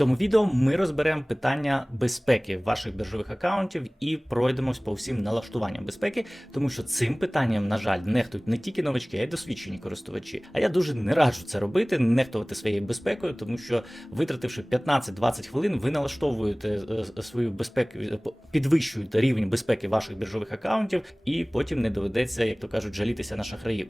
цьому відео ми розберемо питання безпеки ваших біржових акаунтів і пройдемось по всім налаштуванням безпеки, тому що цим питанням, на жаль, нехтують не тільки новачки, а й досвідчені користувачі. А я дуже не раджу це робити, нехтувати своєю безпекою, тому що витративши 15-20 хвилин, ви налаштовуєте е, е, свою безпеку, е, підвищуєте рівень безпеки ваших біржових акаунтів, і потім не доведеться, як то кажуть, жалітися на шахраїв.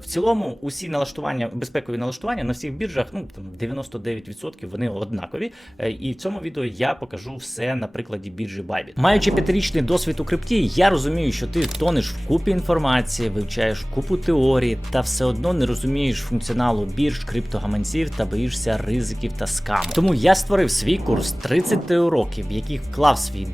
В цілому, усі налаштування, безпекові налаштування на всіх біржах, ну там 99% вони однакові. Е, І в цьому відео я покажу все на прикладі біржі Bybit. Маючи п'ятирічний досвід у крипті, я розумію, що ти тонеш в купі інформації, вивчаєш купу теорії, та все одно не розумієш функціоналу бірж, криптогаманців та боїшся ризиків та скаму. Тому я створив свій курс 30 уроків, в яких вклав свій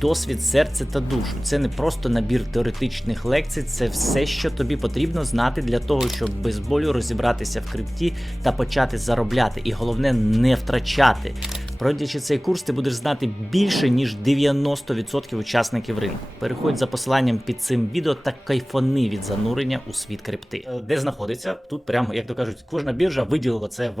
досвід, серце та душу. Це не просто набір теоретичних лекцій, це все, що тобі потрібно знати для того, щоб без болю розібратися в крипті та почати заробляти. І головне не втрачати. Пройдячи цей курс, ти будеш знати більше ніж 90% учасників ринку. Переходь за посиланням під цим відео та кайфони від занурення у світ крипти. Е, Де знаходиться? Тут прямо, як то кажуть, кожна біржа виділила це в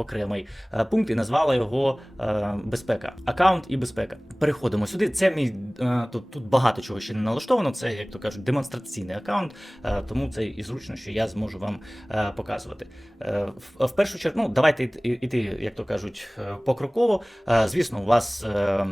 окремий е, пункт і назвала його е, безпека. Аккаунт і безпека. Переходимо сюди. Це мій е, тут, тут багато чого ще не налаштовано. Це, як то кажуть, демонстраційний аккаунт, е, тому це і зручно, що я зможу вам е, показувати. Е, в, в першу чергу, ну давайте йти- як то кажуть, е, покроково. Звісно, у вас е,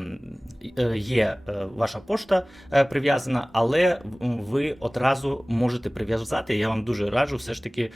е, є е, ваша пошта е, прив'язана, але ви одразу можете прив'язати. Я вам дуже раджу все ж таки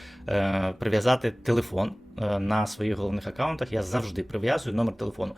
прив'язати телефон. Е, На своїх головних аккаунтах я завжди прив'язую номер телефону.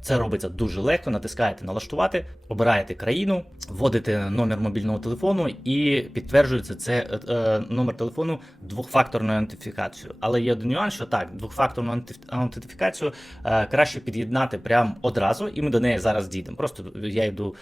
Це робиться дуже легко. Натискаєте налаштувати, обираєте країну, вводите номер мобільного телефону і підтверджується це е, е, номер телефону двохфакторною ідентифікацією. Але є один нюанс, що так, двохфакторну ідентиф- аутентифікацію е, краще під'єднати прямо одразу, і ми до неї зараз дійдемо. Просто я йду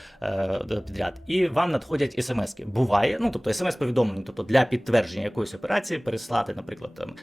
підряд. І вам надходять смски. Буває, ну тобто смс-повідомлення, тобто для підтвердження якоїсь операції переслати, наприклад, там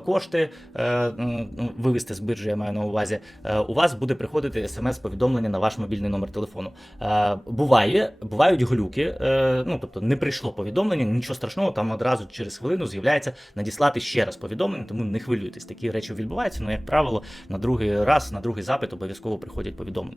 кошти е, ну, вивести з біржі, я маю на увазі. Е, у вас буде приходити смс-повідомлення на ваш мобільний номер телефону. Е, буває, бувають глюки, е, ну тобто не прийшло повідомлення, нічого страшного, там одразу через хвилину з'являється надіслати ще раз повідомлення, тому не хвилюйтесь. Такі речі відбуваються. Ну, як правило, на другий раз, на другий запит обов'язково приходять повідомлення.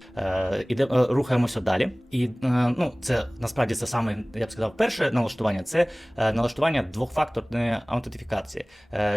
Іде, рухаємося далі. І ну, це насправді це саме, я б сказав, перше налаштування це налаштування двохфакторної аутентифікації.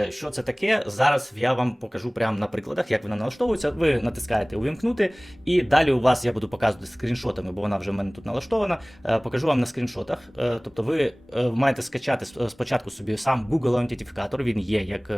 Що це таке? Зараз я вам покажу прямо на прикладах, як вона налаштовується. Ви натискаєте увімкнути, і далі у вас я буду показувати скріншотами, бо вона вже в мене тут налаштована. Е, покажу вам на скріншотах. Е, тобто, ви е, маєте скачати спочатку собі сам Google аутентифікатор. Він є як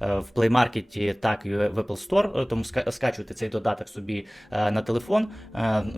в Play Market, так і в Apple Store. Тому ска- скачуйте цей додаток собі на телефон,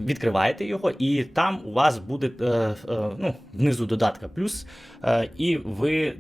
відкриваєте його, і там у вас буде ну, внизу додатка плюс, і ви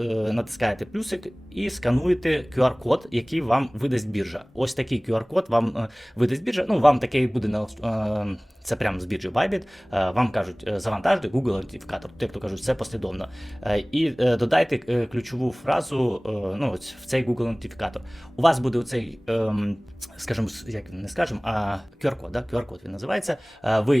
натискаєте плюсик і скануєте QR-код, який вам видасть біржа. Ось такий QR-код вам е, видасть біржа. Ну, вам такий буде налаш- е, це прямо з біржі Bybit. Е, Вам кажуть, е, завантажте Google аутентифікатор. Як то кажуть, це послідовно. Е, І додайте ключову фразу ну, в цей Google аутентифікатор. У вас буде оцей, ем, скажімо, як не скажемо, а QR-код, да? QR-код він називається. Ви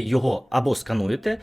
його або скануєте,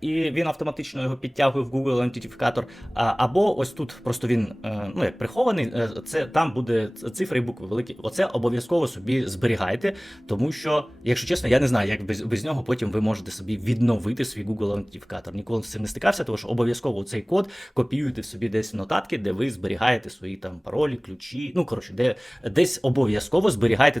і він автоматично його підтягує в Google аутентифікатор, або ось тут просто він ну, як прихований, це там буде цифри і букви великі. Оце обов'язково собі зберігайте, тому що, якщо чесно, я не знаю, як без, без нього потім ви можете собі відновити свій Google аутентифікатор. Ніколи з цим не стикався, тому що обов'язково цей код копіюєте собі десь в нотатки, де ви зберігаєте свої там паролі, ключі. Ну коротше, де десь обов'язково зберігайте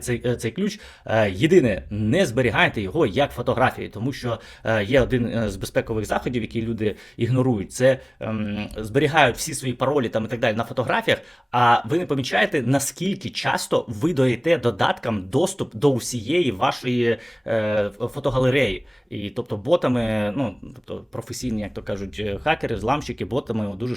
цей, е, цей ключ. Е, Єдине, не зберігайте його як фотографії, тому що е, є один з безпекових заходів, які люди ігнорують. Це ем, зберігають всі свої паролі там і так далі на фотографіях. А ви не помічаєте, наскільки часто ви даєте додаткам доступ до усієї вашої е, фотогалереї. І тобто ботами, ну тобто професійні, як то кажуть, е, хакери, зламщики, ботами дуже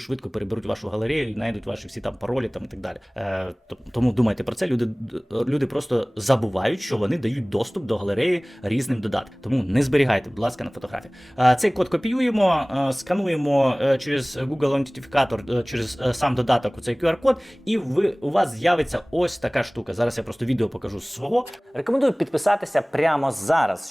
швидко переберуть вашу галерею і знайдуть ваші всі там паролі там і так далі. Е, тому думайте про це. Люди, люди просто забувають, що вони дають доступ до галереї різним додаткам. Тому не зберігайте, будь ласка, на фотографії. Е, цей код копіюємо, е, скануємо е, через Google аутентифікатор, через е, сам додаток у цей QR-код, і ви у вас з'явиться ось така штука. Зараз я просто відео покажу з свого. Рекомендую підписатися прямо зараз,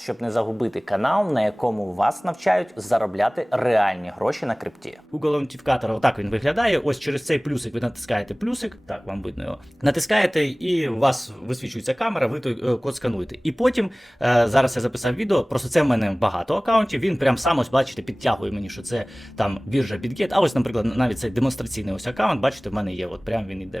щоб не загубити канал, на якому вас навчають заробляти реальні гроші на крипті. Google аутентифікатор, отак він виглядає. Ось через цей плюсик ви натискаєте плюсик, так вам видно його. Натискаєте, і у вас висвічується камера, ви той е, код скануєте. І потім е, зараз я записав відео. Просто це в мене багато акаунтів. Він прям сам ось бачите, підтягує мені, що це там біржа BitGet. А ось, наприклад, навіть цей демонстраційний ось аккаунт, бачите, в мене є. От прям він іде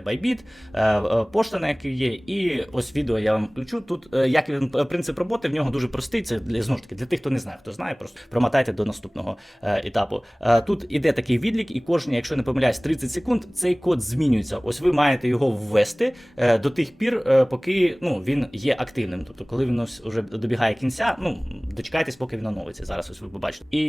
Bybit, е, пошта, на якій є. І ось відео я вам включу. Тут як він принцип роботи в нього дуже простий. Це для знову ж таки для тих, хто не знає, хто знає, просто промотайте до наступного е, етапу. Е, тут іде такий відлік, і кожні, якщо не помиляюсь, 30 секунд цей код змінюється. Ось ви маєте його ввести е, до тих пір, поки ну він є активним. Тобто, коли він вже добігає кінця, ну дочекайтесь, поки він оновиться. Зараз ось ви побачите. І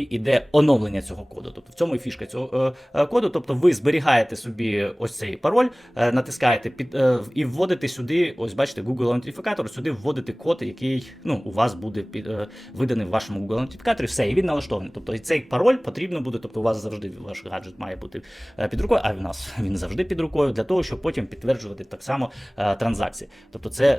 іде оновлення цього коду. Тобто в цьому і фішка цього коду. Тобто ви зберігаєте собі ось цей пароль, натискаєте під і вводите сюди, ось бачите, Google аутентифікатор, сюди вводите код, який ну у вас буде під виданий в вашому Google аутентифікаторі. Все, і він налаштований. Тобто і цей пароль потрібно буде. Тобто, у вас завжди ваш гаджет має бути е, під рукою, а в нас він завжди під рукою для того, щоб потім підтверджувати так само е, транзакції. Тобто, це,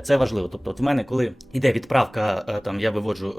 це важливо. Тобто, от в мене, коли йде відправка, е, там я виводжу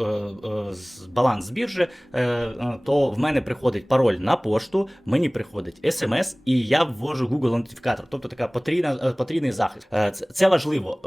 баланс з біржі, то в мене приходить пароль на пошту, мені приходить смс, і я ввожу Google аутентифікатор. Тобто така потрійна, потрійний захист. Це, важливо.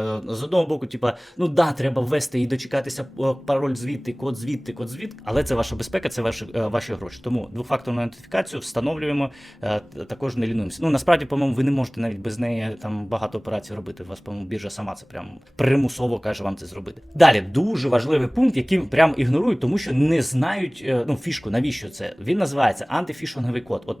З одного боку, типа, ну да, треба ввести і дочекатися е, пароль звідти, код звідти, код звідти, але це ваша безпека, це ваші, е, ваші гроші. Тому двохфакторну аутентифікацію встановлюємо, е, також не лінуємося. Ну насправді, по-моєму, ви не можете навіть без неї там багато операцій робити. У вас, по-моєму, біржа сама це прям примусово каже вам це зробити. Далі дуже важливий пункт, який прям ігнорують, тому що не знають е, ну фішку, навіщо це. Він називається антифішинговий код. От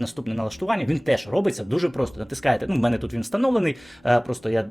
наступне налаштування він теж робиться дуже просто. Натискаєте. Ну, в мене тут він встановлений. Просто я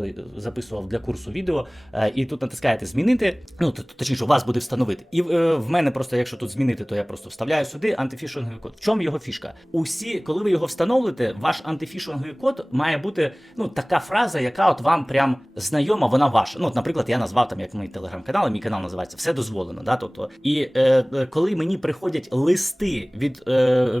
записував для курсу відео, і тут натискаєте змінити. Ну точніше, у вас буде встановити. І е, в мене просто, якщо тут змінити, то я просто вставляю сюди антифішинговий код. В чому його фішка? Усі, коли ви його встановите, ваш антифішинговий код має бути ну така фраза, яка от вам прям знайома, вона ваша. Ну, от, наприклад, я назвав там як мій телеграм-канал, мій канал називається Все дозволено. Да? Тобто, і е, е, коли мені приходять листи від е,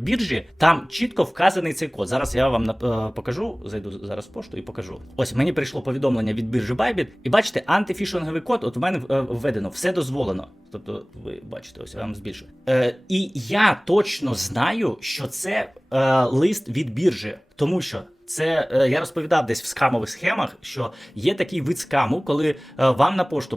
біржі, там чітко вказаний цей код. Зараз я вам е, покажу. Зайду зараз в пошту і покажу. Ось мені прийшло повідомлення від біржі Bybit, і бачите, антифішинговий код. От у мене е, введено, все дозволено. Тобто, ви бачите, ось я вам збільшую. Е, і я точно знаю, що це е, лист від біржі, тому що. Це е, я розповідав десь в скамових схемах, що є такий вид скаму, коли е, вам на пошту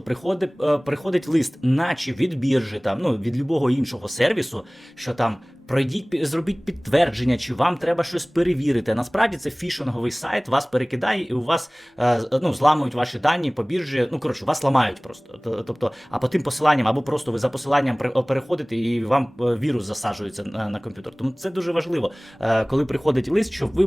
приходить, е, приходить лист, наче від біржі, там ну від любого іншого сервісу, що там пройдіть, зробіть підтвердження, чи вам треба щось перевірити. Насправді це фішинговий сайт, вас перекидає, і у вас е, ну, зламують ваші дані по біржі. Ну коротше, вас ламають просто. Тобто, а по тим посиланням, або просто ви за посиланням переходите і вам е, вірус засаджується на, комп'ютер. Тому це дуже важливо, е, коли приходить лист, щоб ви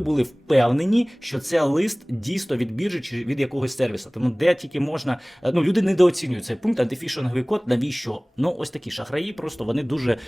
були впевнені, що це лист дійсно від біржі чи від якогось сервісу. Тому де тільки можна. Ну, люди недооцінюють цей пункт, антифішинговий код. Навіщо? Ну, ось такі шахраї, просто вони дуже,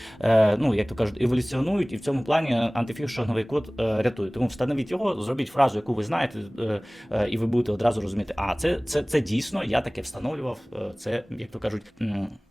ну як то кажуть, еволюціонують, і в цьому плані антифішинговий код е, рятує. Тому встановіть його, зробіть фразу, яку ви знаєте, е, е, і ви будете одразу розуміти, а це, це, це дійсно, я таке встановлював. Це, як то кажуть,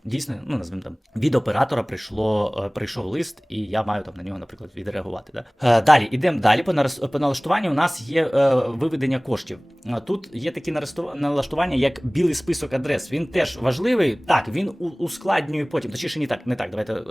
дійсно, ну назвемо там від оператора прийшло, прийшов лист, і я маю там на нього, наприклад, відреагувати. Да? Далі ідемо далі. По налаштуванню у нас є виведення коштів. Тут є такі налаштування, як білий список адрес. Він теж важливий. Так, він ускладнює потім. Точніше, не так, не так. Давайте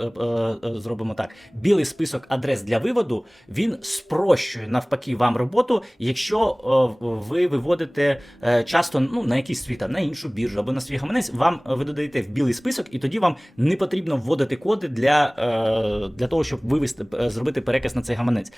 зробимо так. Білий список адрес для виводу він спрощує навпаки вам роботу, якщо е, ви виводите е, часто ну, на якийсь свій там, на іншу біржу або на свій гаманець, вам е, ви додаєте в білий список, і тоді вам не потрібно вводити коди для, для того, щоб вивести, зробити переказ на цей гаманець.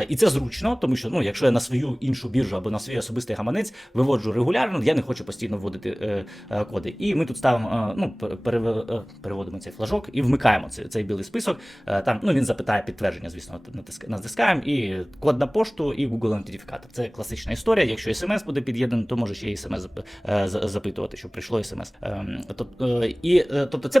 І це зручно, тому що ну, якщо я на свою іншу біржу або на свій особистий гаманець виводжу регулярно, я не хочу постійно вводити коди. І ми тут ставимо, ну, пере- пере- переводимо цей флажок і вмикаємо цей, цей білий список. Там ну, він запитає підтвердження, звісно, натиска- натискаємо, і код на пошту, і Google аутентифікатор. Це класична історія. Якщо смс буде під'єднаний, то може ще й смс зап- за- запитувати, щоб прийшло смс. Ем, е, І е, тобто це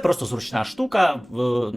просто зручна штука,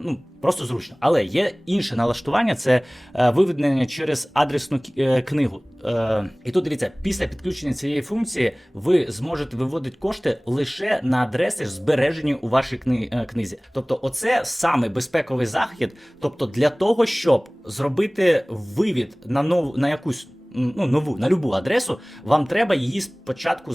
ну просто зручно. Але є інше налаштування, це е, виведення через адресну книгу. Е, І тут дивіться, після підключення цієї функції ви зможете виводити кошти лише на адреси, збережені у вашій кни- е, книзі. Тобто, оце саме безпековий захід. Тобто, для того, щоб зробити вивід на нов на якусь ну, нову на любу адресу, вам треба її спочатку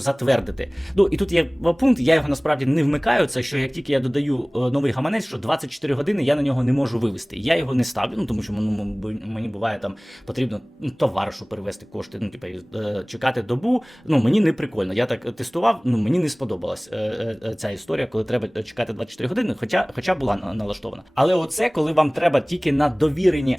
затвердити. Ну і тут є пункт, я його насправді не вмикаю. Це що як тільки я додаю е, новий гаманець, що 24 години я на нього не можу вивести. Я його не ставлю, ну тому що ну, мені буває там потрібно ну, товаришу перевести кошти. Ну, типу, е, чекати добу. Ну мені не прикольно. Я так тестував. Ну мені не сподобалась е, ця історія, коли треба чекати 24 години, хоча, хоча була налаштована. Але оце, коли вам треба тільки на довірені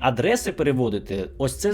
адреси переводити, ось це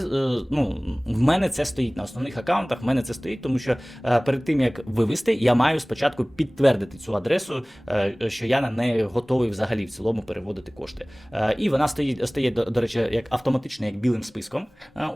ну в мене це стоїть на основних аккаунтах. В мене це стоїть, тому що е, перед тим як вивести, я маю спочатку підтвердити цю адресу, е, що я на неї готовий взагалі в цілому переводити кошти. Е, і вона стоїть стає до, речі, як автоматично, як білим списком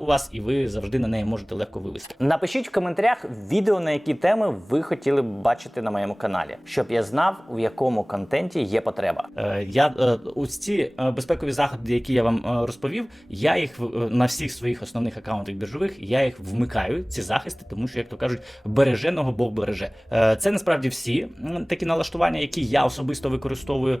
у вас, і ви завжди на неї можете легко вивести. Напишіть в коментарях відео, на які теми ви хотіли б бачити на моєму каналі, щоб я знав, в якому контенті є потреба. Я ось ці безпекові заходи, які я вам розповів, я їх на всіх своїх основних аккаунтах біржових, я їх вмикаю, ці захисти, тому що, як то кажуть, береженого Бог береже. Е, Це насправді всі такі налаштування, які я особисто використовую,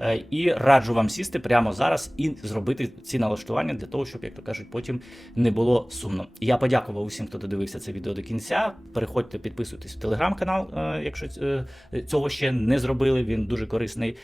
е, і раджу вам сісти прямо зараз і зробити ці налаштування для того, щоб, як то кажуть, потім не було сумно. Я подякував усім, хто додивився це відео до кінця. Переходьте, підписуйтесь в телеграм-канал, е, якщо цього ще не зробили. Він дуже корисний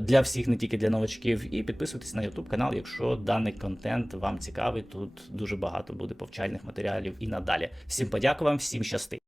для всіх, не тільки для новачків. І підписуйтесь на YouTube канал, якщо даний контент вам цікавий. Тут дуже багато буде повчальних матеріалів і надалі. Всім подякувам, всім щасти.